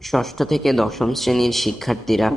ষষ্ঠ থেকে দশম শ্রেণির শিক্ষার্থীরা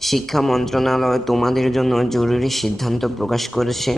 শিক্ষা মন্ত্রণালয় তোমাদের জন্য জরুরি সিদ্ধান্ত প্রকাশ করেছে,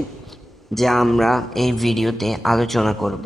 যা আমরা এই ভিডিওতে আলোচনা করব।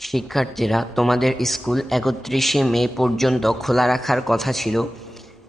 শিক্ষার্থীরা, তোমাদের স্কুল একত্রিশে মে পর্যন্ত খোলা রাখার কথা ছিল,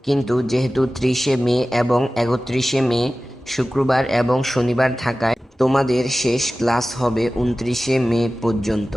কিন্তু যেহেতু ত্রিশে মে এবং একত্রিশে মে শুক্রবার এবং শনিবার থাকায় তোমাদের শেষ ক্লাস হবে উনত্রিশে মে পর্যন্ত।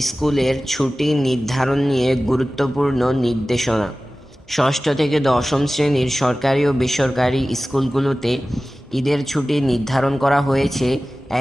স্কুলের ছুটি নির্ধারণ নিয়ে গুরুত্বপূর্ণ নির্দেশনা। ষষ্ঠ থেকে দশম শ্রেণির সরকারি ও বেসরকারি স্কুলগুলোতে ঈদের ছুটি নির্ধারণ করা হয়েছে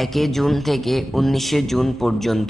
একে জুন থেকে উনিশে জুন পর্যন্ত।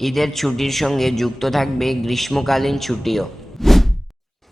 ঈদের ছুটির সঙ্গে যুক্ত থাকবে গ্রীষ্মকালীন ছুটিও।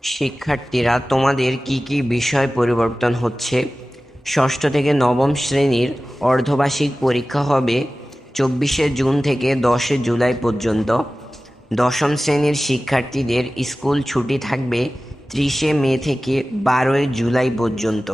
শিক্ষার্থীরা, তোমাদের কি কি বিষয় পরিবর্তন হচ্ছে? ষষ্ঠ থেকে নবম শ্রেণির অর্ধবার্ষিক পরীক্ষা হবে চব্বিশে জুন থেকে দশে জুলাই পর্যন্ত দশম শ্রেণির শিক্ষার্থীদের স্কুল ছুটি থাকবে ত্রিশে মে থেকে বারোই জুলাই পর্যন্ত।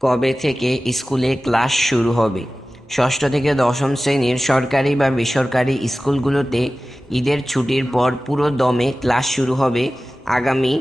কবে থেকে স্কুলে ক্লাস শুরু হবে? ষষ্ঠ থেকে দশম শ্রেণির সরকারি বা বেসরকারি স্কুলগুলোতে ঈদের ছুটির পর পুরো দমে ক্লাস শুরু হবে আগামী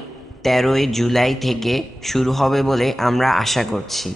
তেরোই জুলাই থেকে শুরু হবে বলে আমরা আশা করছি।